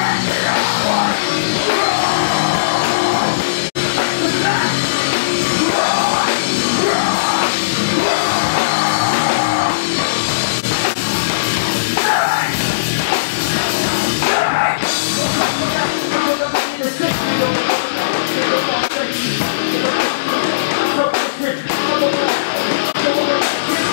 Yeah.